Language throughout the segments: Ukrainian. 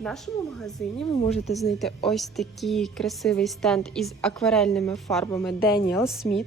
В нашому магазині ви можете знайти ось такий красивий стенд із акварельними фарбами Daniel Smith.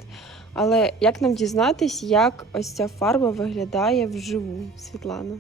Але як нам дізнатись, як ось ця фарба виглядає вживу, Світлана?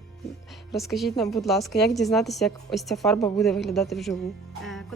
Розкажіть нам, будь ласка, як дізнатися, як ось ця фарба буде виглядати вживу?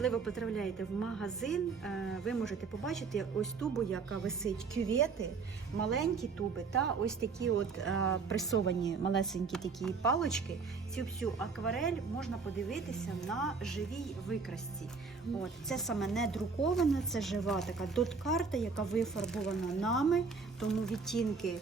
Коли ви потрапляєте в магазин, е, ви можете побачити ось тубу, яка висить кювети, маленькі туби та ось такі от е, пресовані малесенькі такі палочки. Цю всю акварель можна подивитися на живій викрасці. От це саме не друкована, це жива така дот-карта, яка вифарбована нами. Тому відтінки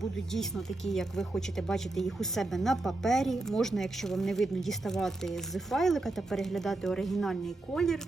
будуть дійсно такі, як ви хочете бачити їх у себе на папері. Можна, якщо вам не видно, діставати з файлика та переглядати оригінальний колір.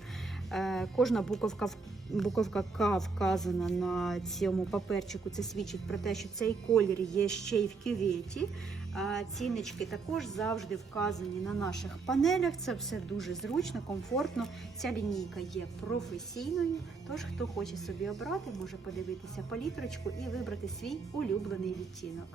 Е, кожна буковка в- буковка К вказана на цьому паперчику. Це свідчить про те, що цей колір є ще й в кюветі. А Ціннички також завжди вказані на наших панелях. Це все дуже зручно, комфортно. Ця лінійка є професійною. Тож, хто хоче собі обрати, може подивитися палітрочку і вибрати свій улюблений відтінок.